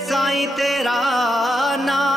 साईं तेरा नाम।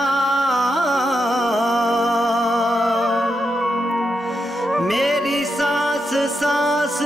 मेरी सांस सांस,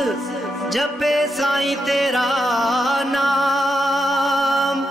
जपे साई तेरा नाम।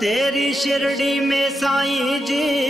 तेरी शिरडी में साई जी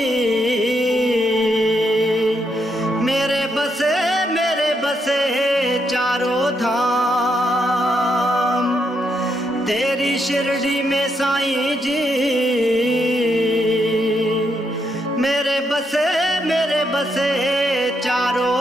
बसे चारों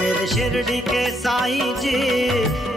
मेरे शिरडी के साईं जी,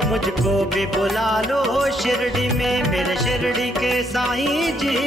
मुझको भी बुला लो शिरडी में। मेरे शिरडी के साईं जी,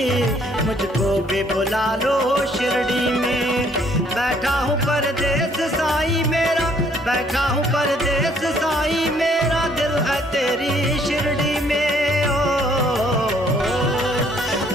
मुझको भी बुला लो शिरडी में। बैठा हूँ परदेस, साई मेरा। बैठा हूँ परदेस, साई मेरा। दिल है तेरी शिरडी में, ओ।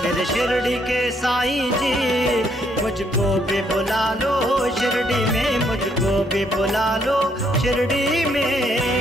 मेरे शिरडी के साई जी, मुझको भी बुला लो शिरडी में, मुझको भी बुला लो शिरडी में।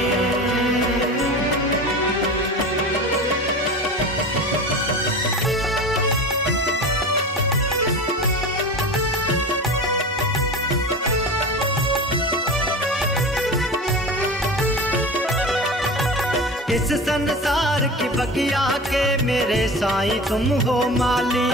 इस संसार की बगिया के मेरे साईं तुम हो माली।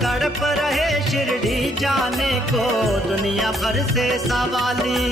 तड़प रहे शिरडी जाने को, दुनिया भर से सवाली।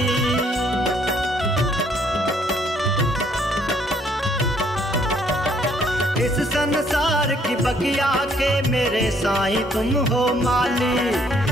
इस संसार की बगिया के मेरे साईं तुम हो माली।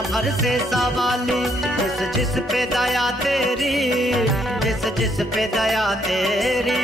दुनिया भर से सवाली। जिस जिस पे दया तेरी, जिस जिस पे दया तेरी,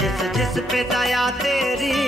जिस जिस पे दया तेरी,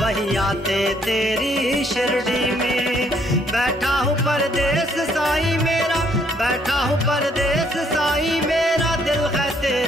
वही आते तेरी शिरडी में। बैठा हूँ परदेस साई मेरा, बैठा हूँ परदेस साई मेरा, दिल है तेरी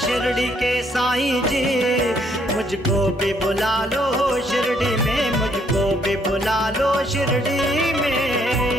शिरडी के साईं जी। मुझको भी बुला लो शिरडी में, मुझको भी बुला लो शिरडी में।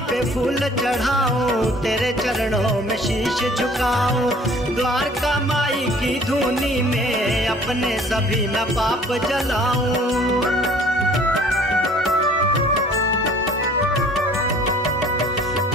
पे फूल चढ़ाऊं, तेरे चरणों में शीश झुकाऊं। द्वारका माई की धुनी में अपने सभी मैं पाप जलाऊं।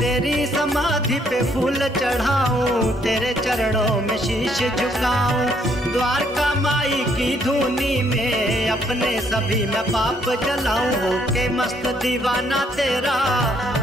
तेरी समाधि पे फूल चढ़ाऊं, तेरे चरणों में शीश झुकाऊं। द्वारका माई की धुनी में अपने सभी मैं पाप जलाऊं। होके मस्त दीवाना तेरा,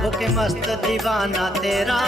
होके मस्त दीवाना तेरा,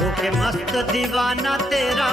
होके मस्त दीवाना तेरा।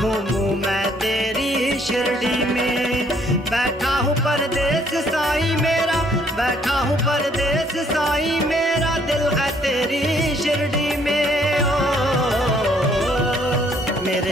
घूमू मैं तेरी शिरडी में, बैठा हूँ परदेस साई मेरा, बैठा हूँ परदेस साईं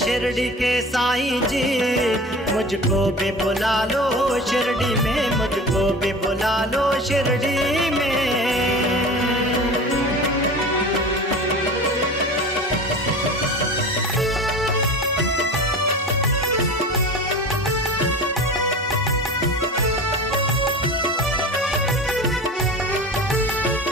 शिरडी के साईं जी, मुझको भी बुला लो शिरडी में, मुझको भी बुला लो शिरडी।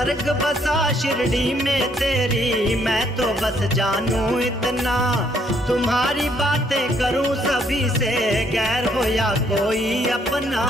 स्वर्ग बसा शिरडी में तेरी। मैं तो बस जानू इतना। तुम्हारी बातें करूँ सभी से। गैर हो या कोई अपना।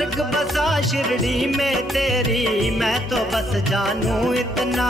स्वर्ग बसा शिरडी में तेरी, मैं तो बस जानू इतना।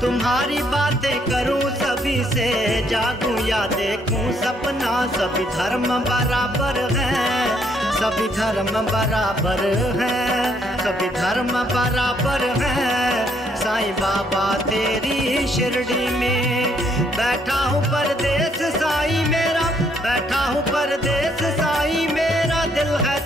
तुम्हारी बातें करूँ सभी से, जागूं या देखूँ सपना। सभी धर्म बराबर हैं, सभी धर्म बराबर हैं, सभी धर्म बराबर हैं। साईं बाबा तेरी शिरडी में, बैठा हूँ परदेस साईं मेरा, बैठा हूँ परदेस साईं मेरा। दिल है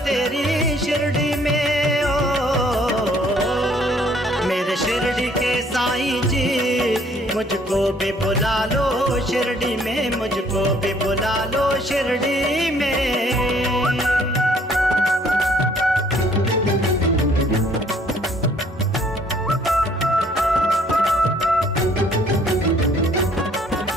तेरी भी बुला लो शिरडी में मुझको भी बुला लो शिरडी में।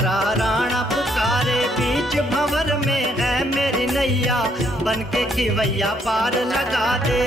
तुम्हारा राणा पुकारे बीच भंवर में है मेरी नैया बन के खिवैया पार लगा दे।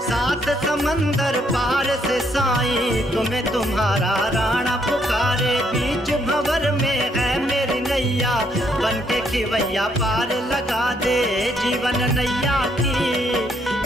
सात समंदर पार से साईं, तुम्हें तुम्हारा राणा पुकारे बीच भंवर में है मेरी नैया बन के खिवैया पार लगा दे। जीवन नैया की,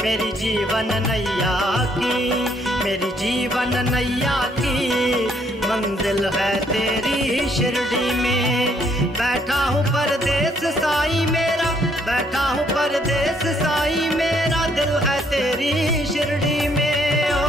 मेरी जीवन नैया की। मेरी जीवन नैया की। मंजिल है तेरी शिरडी में। बैठा हूँ परदेस साई मेरा। बैठा हूँ परदेस साई मेरा। दिल है तेरी शिरडी में। ओ,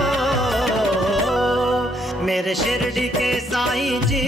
मेरे शिरडी के साई जी,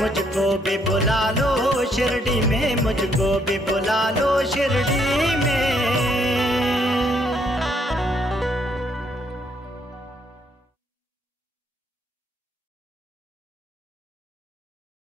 मुझको भी बुला लो शिरडी में। मुझको भी बुला लो शिरडी में।